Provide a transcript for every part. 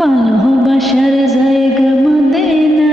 ভালোবাসার জায়গা মদিনা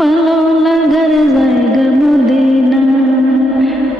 ভালো লাগার জায়গা মদিনা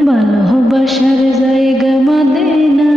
ভালোবাসার জায়গা মদিনা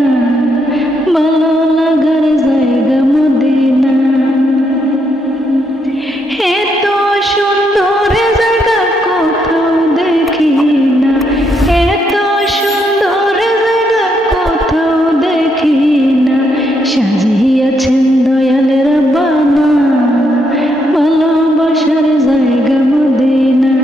ভালো লাগার জায়গা মদিনা। এত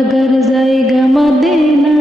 লাগার জায়গা মদিনা,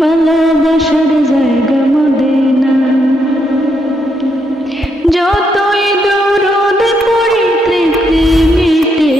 ভালোবাসার জায়গা মদিনা। যতই দরদ পড়ি, তৃপ্তি মিটে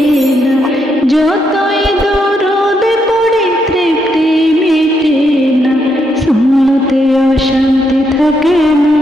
না। যতই দরদ পড়ি, তৃপ্তি মিটে না। সুন্নতে অশান্তি থাকে না।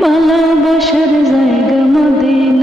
ভালোবাসার জায়গা মদিনা।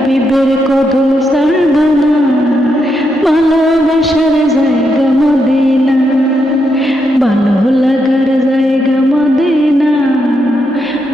হাবিবের কদম সারদানা ভালোবাসার জায়গা মদিনা ভালো লাগার জায়গা মদিনা,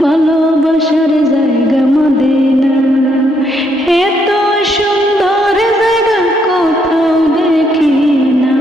ভালোবাসার জায়গা মদিনা। এত সুন্দর জায়গা কোথাও দেখি না,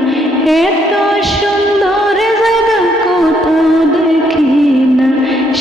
এত সুন্দর জায়গা কোথাও দেখি না।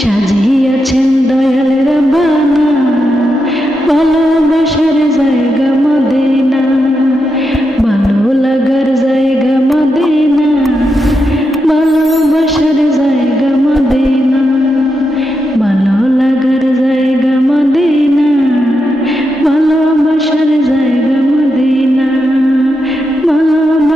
সাজিয়েছেন দয়াল রাবানা ভালো